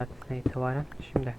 saatinden itibaren. Şimdi.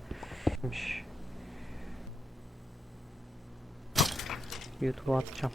YouTube'a atacağım.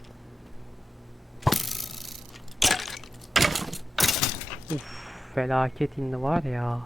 Uf, felaket indi var ya.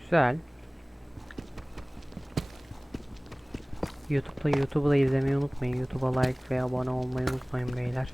Güzel. YouTube'da YouTube'u da izlemeyi unutmayın. YouTube'a like ve abone olmayı unutmayın beyler.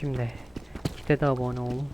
Şimdi kite de abone olun.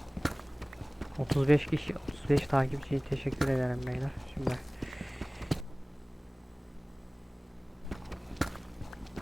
35 kişi 35 takipçiye teşekkür ederim beyler. Şimdi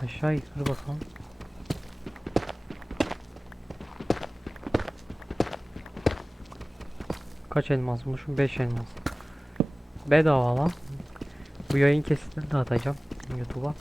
aşağı yukarı bakalım. Kaç elmas bulmuşum? 5 elmas. Bedava lan. Bu yayın kesitini de atacağım YouTube'a.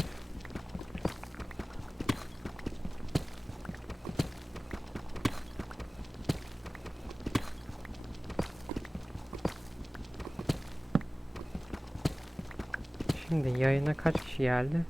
Şimdi yayına kaç kişi geldi?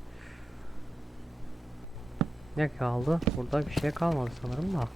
Ne kaldı? Burada bir şey kalmadı sanırım da.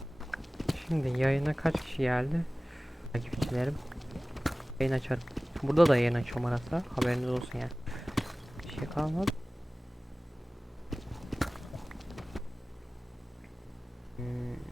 Şimdi yayına kaç kişi geldi? Takipçilerim. Yayın açarım. Burada da yayın açıyorum arası. Haberiniz olsun yani. Bir şey kalmadı. Hmm.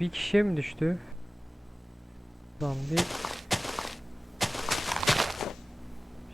Bir kişiye mi düştü? Bir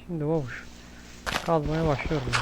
Şimdi babuş Kazmaya başlıyorum ben.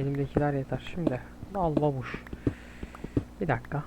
Elimdekiler yeter. Şimdi al babuş. Bir dakika.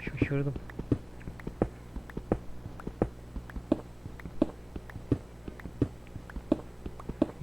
Şaşırdım.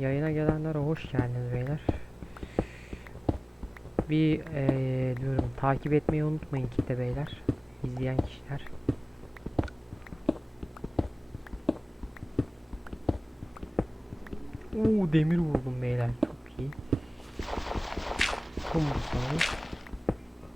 Yayına gelenlere hoş geldiniz beyler. Bir eee, diyorum takip etmeyi unutmayın kitle beyler. İzleyen kişiler. Oo demir vurdum beyler çok iyi. Kum bu sanırım.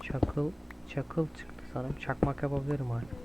Çakıl, çakıl çıktı sanırım. Çakmak yapabilirim artık.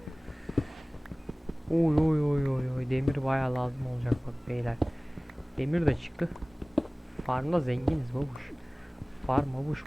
Oy oy oy oy oy demir bayağı lazım olacak bak beyler. Demir de çıktı. Farmda zenginiz babuş. Farm babuş.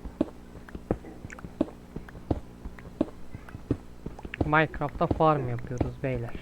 Minecraft'ta farm yapıyoruz beyler.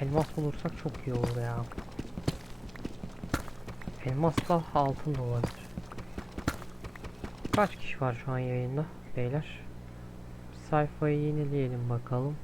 Elmas bulursak çok iyi olur ya. Elmasla altın da olabilir. Kaç kişi var şu an yayında beyler? Sayfayı yenileyelim bakalım.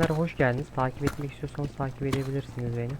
Merhaba hoş geldiniz. Takip etmek istiyorsanız takip edebilirsiniz beni.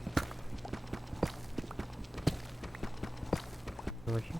Dur bakayım.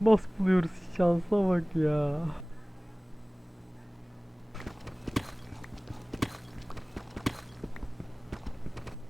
Bas buluyoruz şansa bak ya.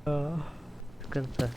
Ah, Sıkıntı.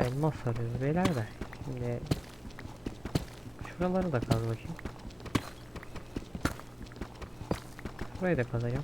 Elmas arıyoruz beyler de. Şimdi şuraları da kaz bakayım. Burayı da kazacağım.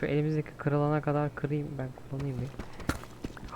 Şu elimizdeki kırılana kadar kırayım ben kullanayım bir.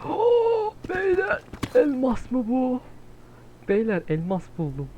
Oh, beyler elmas mı bu? Beyler elmas buldum.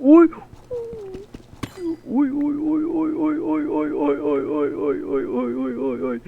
Oy. Oy oy oy oy oy oy oy oy oy oy oy oy oy oy oy oy.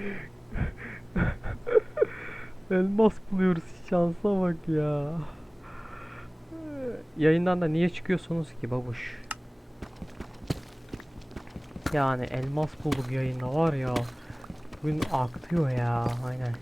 Elmas buluyoruz şansa bak ya. Yayından da niye çıkıyorsunuz ki babuş? Yani elmas bulduk yayında var ya. Bugün aktıyor ya aynen.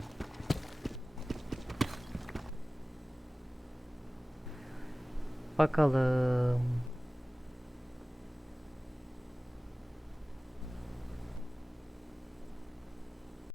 Bakalım.